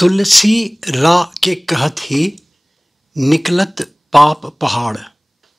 तुलसी रा के कहत ही निकलत पाप पहाड़।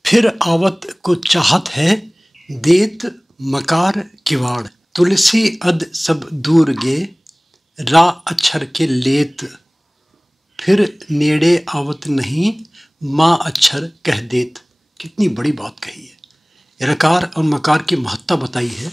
फिर आवत को चाहत है देत मकार किवाड़। तुलसी अद सब दूर गे, रा अक्षर के लेत। फिर नेड़े आवत नहीं, माँ अक्षर कह देत। कितनी बड़ी बात कही है। रकार और मकार की महत्ता बताई है।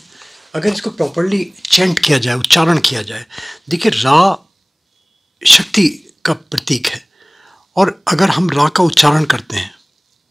अगर इसको प्रॉपरली चेंट किया जाए, उच्चारण किया जाए, देखिए रा शक्ति का प्रतीक है। और अगर हम रा का उच्चारण करते हैं,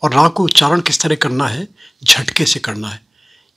और रा को उच्चारण किस तरह करना है? झटके से करना है।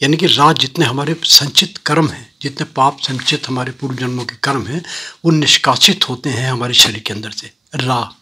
यानी कि रा जितने हमारे संचित कर्म हैं, जितने पाप संचित हमारे पूर्व जन्मों के कर्म हैं, वो निष्कासित होते हैं हमारे शरीर के अंदर से। रा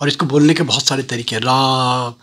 और इसको बोलने के बहुत सारे तरीके हैं। राम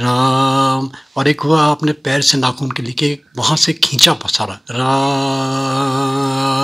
राम। और एक हुआ अपने पैर से नाखून के लिखे वहाँ से खींचा सारा राम।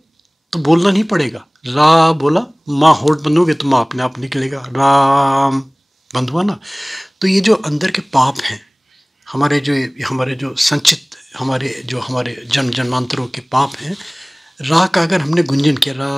तो बोलना नहीं पड़ेगा। रा बोला, माँ होट बंद तो माँ अपने आप निकलेगा। राम, बंद हुआ ना? तो ये जो अंदर के पाप हैं, हमारे जो हमारे जो संचित, हमारे जो हमारे जन्म जन्मांतरों के पाप हैं, रा का अगर हमने गुंजन किया, रा,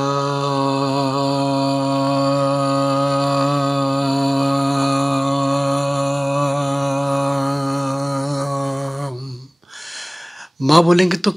माँ बोलेंगे तो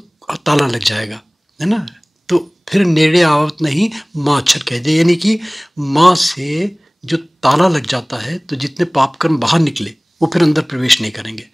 ताला लग जाएगा, है ना? तो फिर नेड़े आवत नहीं, माँ अक्षर कह दे। यानी कि माँ से जो ताला लग जाता है तो जितने पाप कर्म बाहर निकले, वो फिर अंदर प्रवेश नहीं करेंगे।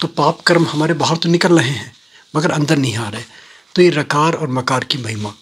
तो पाप कर्म हमारे बाहर तो निकल रहे हैं, मगर अंदर नहीं आ रहे। तो ये रकार और मकार की महिमा।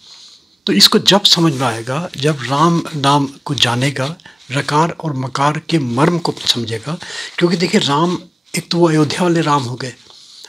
तो इसको जब समझ में आएगा, जब राम नाम को जानेगा, रकार और मकार के मर्म को समझेगा, क्योंकि देखिए राम, एक तो वो अयोध्या वाले राम हो गए।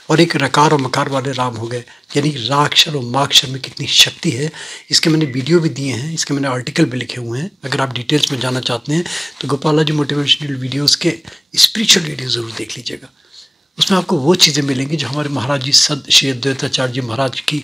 और एक रकार और मकार वाले राम हो गए, यानी राक्षर और माक्षर में कितनी शक्ति है। इसके मैंने वीडियो भी दिए हैं, इसके मैंने आर्टिकल भी लिखे हुए हैं। अगर आप डिटेल्स में जाना चाहते हैं तो गोपाला जी मोटिवेशनल वीडियोज़ के स्पिरिचुअल वीडियो ज़रूर देख लीजिएगा। उसमें आपको वो चीज़ें मिलेंगी जो हमारे महाराज जी सद, श्री अद्वैताचार्य जी महाराज की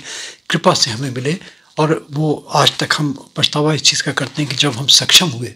कृपा से हमें मिले, और वो आज तक हम पछतावा इस चीज़ का करते हैं कि जब हम सक्षम हुए,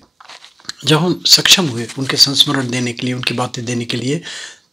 जब हम सक्षम हुए उनके संस्मरण देने के लिए, उनकी बातें देने के लिए,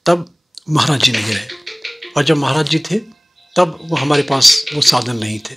तब महाराज जी नहीं रहे। और जब महाराज जी थे, तब वो हमारे पास वो साधन नहीं थे।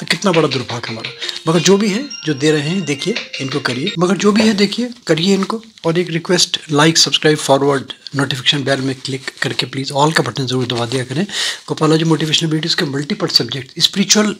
तो कितना बड़ा दुर्भाग्य हमारा। मगर जो भी है, जो दे रहे हैं, देखिए, इनको करिए। मगर जो भी है, देखिए, करिए इनको। और एक request like subscribe forward notification bell में क्लिक करके प्लीज़ ऑल का बटन ज़रूर दबा दिया करें। गोपाला जी मोटिवेशनल वीडियोज़ के मल्टीपल सब्जेक्ट स्पिरिचुअल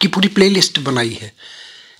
की पूरी प्लेलिस्ट बनाई है।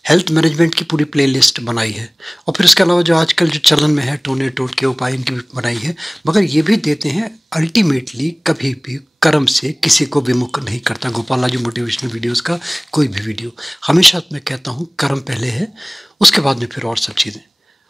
हेल्थ मैनेजमेंट की पूरी प्लेलिस्ट बनाई है। और फिर उसके अलावा जो आजकल जो चलन में है टोने टोट के उपाय इनकी भी बनाई है। मगर ये भी देते हैं अल्टीमेटली कभी भी कर्म से किसी को विमुख नहीं करता। गोपाला जी मोटिवेशनल वीडियोस का कोई भी वीडियो हमेशा मैं कहता हूँ, कर्म पहले है, उसके बाद में फिर और सब चीज़ें।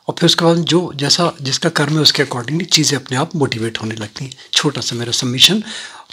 और फिर उसके बाद जो जैसा, जिसका कर्म है उसके अकॉर्डिंगली चीज़ें अपने आप मोटिवेट होने लगती हैं। छोटा सा मेरा सबमिशन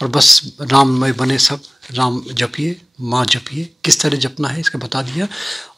और बस राममय बने सब। राम जपिए, माँ जपिए, किस तरह जपना है इसका बता दिया।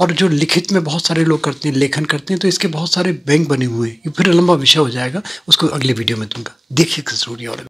और जो लिखित में बहुत सारे लोग करते हैं, लेखन करते हैं तो इसके बहुत सारे बैंक बने हुए हैं। ये फिर लंबा विषय हो जाएगा, उसको अगले वीडियो में दूँगा। देखिए ज़रूरी और